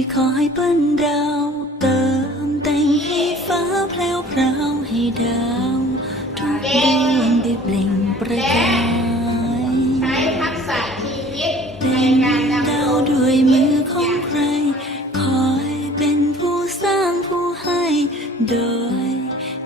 ที่คอยเปิ้นดาวเติมแต่งให้ฟ้าแพลวพราวให้ดาว ทุกดวงได้เปล่งประกายใช้ทักษะชีวิตในงการดำดารวงด้วยมือของใคร คอยเป็นผู้สร้างผู้ให้ โดย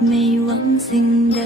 ไม่หวังสิ่งใด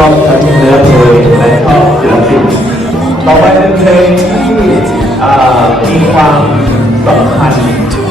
ชอบทั้งเนื้อเพลงและชอบศิลปินต่อไปเป็นเพลงที่อ่ามีความสำคัญ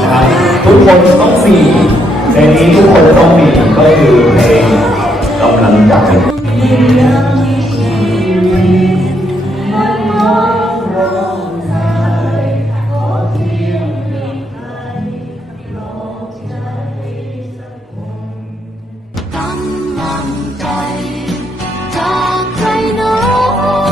นะครับทุกคนต้องมีในนี้ทุกคนต้องมีก็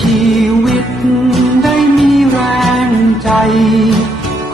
ชีวิตได้มีแรงใจ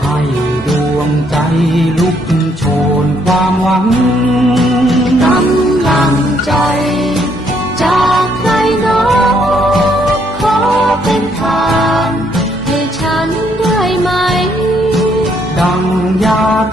ให้ดวงใจลุกโชนความหวังกำลังใจ จากใครนอขอเป็นทางให้ฉันได้ไหม ดังอยาก